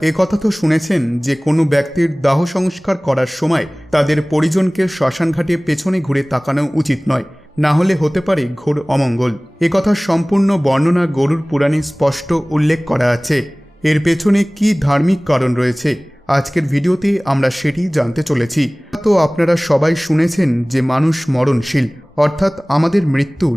এ কথা তো শুনেছেন যে কোনো ব্যক্তির দাহ সংস্কার করার সময় তাদের পরিজনকে শ্মশানঘাটে পেছনে ঘুরে তাকানো উচিত নয়। না হলে হতে পারে ঘোর অমঙ্গল। এ কথার সম্পূর্ণ বর্ণনা গরুর পুরাণে স্পষ্ট উল্লেখ করা আছে। এর পেছনে কি ধার্মিক কারণ রয়েছে? আজকের ভিডিওতে আমরা সেটি জানতে চলেছি। তো আপনারা সবাই শুনেছেন যে মানুষ মরণশীল, অর্থাৎ আমাদের মৃত্যু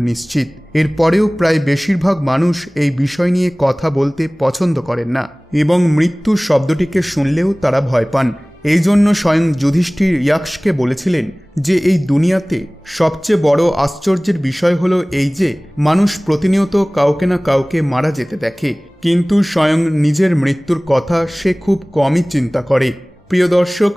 নিশ্চিত। এরপরেও প্রায় বেশিরভাগ মানুষ এই বিষয় নিয়ে কথা বলতে পছন্দ করেন না। এবং মৃত্যু শব্দটিকে শুনলেও তারা ভয় পান। এই জন্য স্বয়ং যুধিষ্ঠির ইয়াক্ষকে বলেছিলেন যে এই দুনিয়াতে সবচেয়ে বড় আশ্চর্যের বিষয় হলো এই যে মানুষ প্রতিনিয়ত কাউকে না কাউকে মারা যেতে দেখে, কিন্তু স্বয়ং নিজের মৃত্যুর কথা সে খুব কমই চিন্তা করে। প্রিয় দর্শক,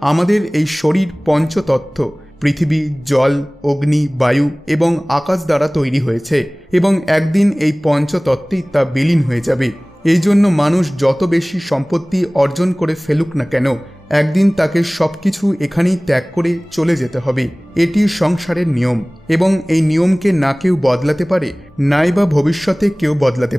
আমাদের এই শরীর পঞ্চতত্ত্ব, পৃথিবী, জল, অগ্নি, বায়ু এবং আকাশ দ্বারা তৈরি হয়েছে এবং একদিন এই পঞ্চতত্ত্বেই তা বিলীন হয়ে যাবে। এই জন্য মানুষ যত বেশি সম্পত্তি অর্জন করে ফেলুক না কেন, একদিন তাকে সব কিছু এখানেই ত্যাগ করে চলে যেতে হবে। এটি সংসারের নিয়ম। এবং এই নিয়মকে না কেউ বদলাতে পারে, নাই বা ভবিষ্যতে কেউ বদলাতে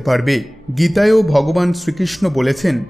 পারবে। গীতায়ও ভগবান শ্রীকৃষ্ণ বলেছেন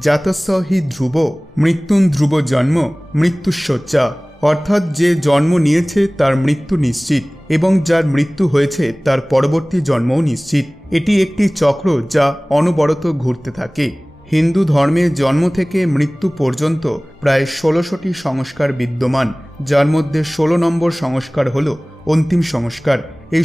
জাতস্য হি ধ্রুব, মৃত্যুন ধ্রুব জন্ম মৃত্যুশয্যা অর্থাৎ যে জন্ম নিয়েছে তার মৃত্যু নিশ্চিত এবং যার মৃত্যু হয়েছে তার পরবর্তী জন্মও নিশ্চিত। এটি একটি চক্র যা অনবরত ঘুরতে থাকে। হিন্দু ধর্মে জন্ম থেকে মৃত্যু পর্যন্ত প্রায় ষোলোশোটি সংস্কার বিদ্যমান, যার মধ্যে ষোলো নম্বর সংস্কার হল অন্তিম সংস্কার। এই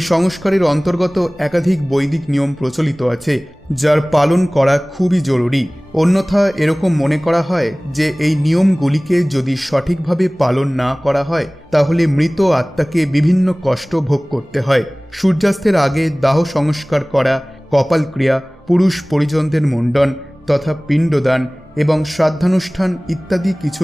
সংস্কারের অন্তর্গত একাধিক বৈদিক নিয়ম প্রচলিত আছে, যার পালন করা খুবই জরুরি। অন্যথা এরকম মনে করা হয় যে এই নিয়মগুলিকে যদি সঠিকভাবে পালন না করা হয়, তাহলে মৃত আত্মাকে বিভিন্ন কষ্ট ভোগ করতে হয়। সূর্যাস্তের আগে দাহ সংস্কার করা কপাল ক্রিয়া পুরুষ পরিজনদের মুন্ডন তথা পিণ্ডদান এবং শ্রাদ্ধানুষ্ঠান ইত্যাদি কিছু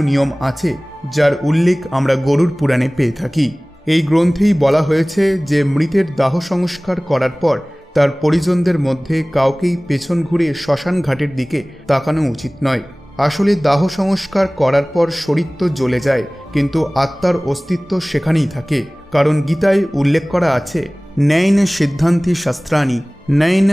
নিয়ম আছে, যার উল্লেখ আমরা গরুর পুরাণে পেয়ে থাকি। এই গ্রন্থেই বলা হয়েছে যে মৃতের দাহ সংস্কার করার পর তার পরিজনদের মধ্যে কাউকেই পেছন ঘুরে শ্মশান ঘাটের দিকে তাকানো উচিত নয়। আসলে দাহ সংস্কার করার পর শরীর তো জ্বলে যায়, কিন্তু আত্মার অস্তিত্ব সেখানেই থাকে। কারণ গীতায় উল্লেখ করা আছে, ন্যায়ন সিদ্ধান্তি শাস্ত্রাণী নয়ন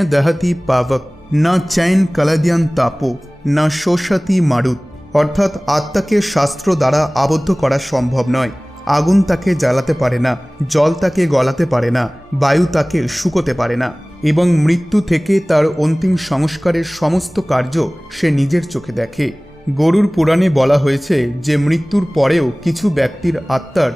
দহতি পাবক, না চৈন কালাদিয়ান তাপো, না শোষাতি মারুত। অর্থাৎ আত্মাকে শাস্ত্র দ্বারা আবদ্ধ করা সম্ভব নয়। আগুন তাকে জ্বালাতে পারে না, জল তাকে গলাতে পারে না, বায়ু তাকে শুকোতে পারে না। এবং মৃত্যু থেকে তার অন্তিম সংস্কারের সমস্ত কার্য সে নিজের চোখে দেখে। গরুর পুরাণে বলা হয়েছে যে মৃত্যুর পরেও কিছু ব্যক্তির আত্মার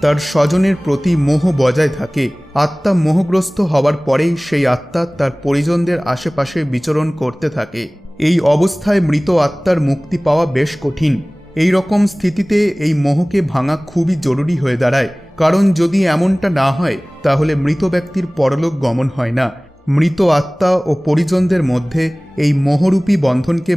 তার স্বজনের প্রতি মোহ বজায় থাকে। আত্মা মোহগ্রস্ত হওয়ার পরেই সেই আত্মা তার পরিজনদের আশেপাশে বিচরণ করতে থাকে। এই অবস্থায় মৃত আত্মার মুক্তি পাওয়া বেশ কঠিন। এই রকম স্থিতিতে এই মোহকে ভাঙা খুবই জরুরি হয়ে দাঁড়ায়। কারণ যদি এমনটা না হয়, তাহলে মৃত ব্যক্তির পরলোক গমন হয় না। মৃত আত্মা ও পরিজনদের মধ্যে এই মোহরূপী বন্ধনকে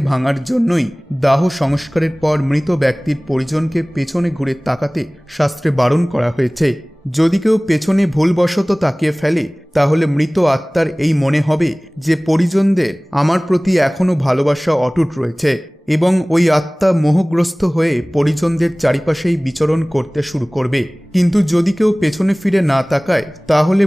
ভাঙার জন্যই দাহ সংস্কারের পর মৃত ব্যক্তির পরিজনকে পেছনে ঘুরে তাকাতে শাস্ত্রে বারণ করা হয়েছে। যদি কেউ পেছনে ভুলবশত তাকিয়ে ফেলে, তাহলে মৃত আত্মার এই মনে হবে যে পরিজনদের আমার প্রতি এখনও ভালোবাসা অটুট রয়েছে। এবং ওই আত্মা মোহগ্রস্ত হয়ে পরিজনদের চারিপাশেই বিচরণ করতে শুরু করবে। কিন্তু যদি কেউ পেছনে ফিরে না তাকায়, তাহলে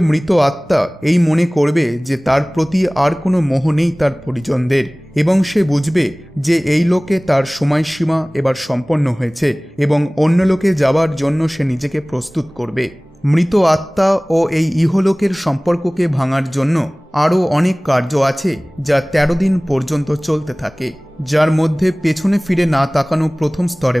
মৃত আত্মা এই মনে করবে যে তার প্রতি আর কোনো মোহ নেই তার পরিজনদের। এবং সে বুঝবে যে এই লোকে তার সময়সীমা এবার সম্পন্ন হয়েছে এবং অন্য লোকে যাওয়ার জন্য সে নিজেকে প্রস্তুত করবে। মৃত আত্মা ও এই ইহলোকের সম্পর্ককে ভাঙার জন্য আরও অনেক কার্য আছে যা তেরো দিন পর্যন্ত চলতে থাকে, যার মধ্যে পেছনে ফিরে না তাকানো প্রথম স্তরে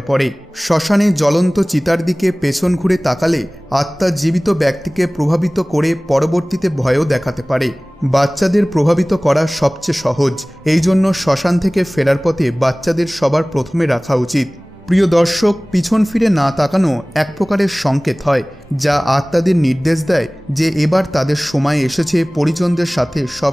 পড়ে। শ্মশানে জ্বলন্ত চিতার দিকে পেছন ঘুরে তাকালে আত্মা জীবিত ব্যক্তিকে প্রভাবিত করে পরবর্তীতে ভয়ও দেখাতে পারে। বাচ্চাদের প্রভাবিত করা সবচেয়ে সহজ এই জন্য শ্মশান থেকে ফেরার পথে বাচ্চাদের সবার প্রথমে রাখা উচিত। প্রিয় দর্শক, পিছন ফিরে না তাকানো এক প্রকারের সংকেত হয়, যা আত্মাদের নির্দেশ দেয় যে এবার তাদের সময় এসেছে পরিজনদের সাথে সব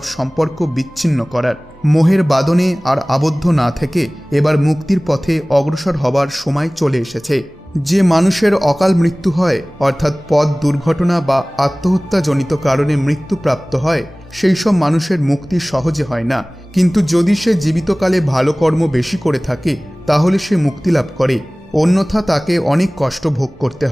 সম্পর্ক বিচ্ছিন্ন করার। মোহের বাদনে আর আবদ্ধ না থেকে এবার মুক্তির পথে অগ্রসর হবার সময় চলে এসেছে। যে মানুষের অকাল মৃত্যু হয়, অর্থাৎ পথ দুর্ঘটনা বা আত্মহত্যাজনিত কারণে মৃত্যুপ্রাপ্ত হয়, সেই সব মানুষের মুক্তি সহজে হয় না। কিন্তু যদি সে জীবিতকালে ভালো কর্ম বেশি করে থাকে তাহলে সে মুক্তি লাভ করে। অন্যথা তাকে অনেক কষ্ট ভোগ করতে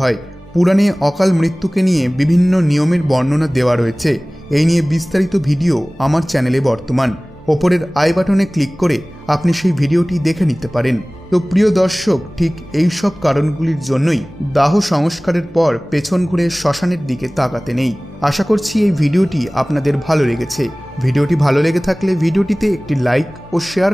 হয়। পুরাণে অকাল মৃত্যুকে নিয়ে বিভিন্ন নিয়মের বর্ণনা দেওয়া রয়েছে। এই নিয়ে বিস্তারিত ভিডিও আমার চ্যানেলে বর্তমান। ওপরের আই বাটনে ক্লিক করে আপনি সেই ভিডিওটি দেখে নিতে পারেন। তো প্রিয় দর্শক, ঠিক এই সব কারণগুলির জন্যই দাহ সংস্কারের পর পেছন ঘুরে শ্মশানের দিকে তাকাতে নেই। আশা করছি এই ভিডিওটি আপনাদের ভালো লেগেছে। ভিডিওটি ভালো লেগে থাকলে ভিডিওটিতে একটি লাইক ও শেয়ার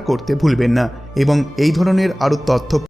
করতে ভুলবেন না। এবং এই ধরনের আরও তথ্য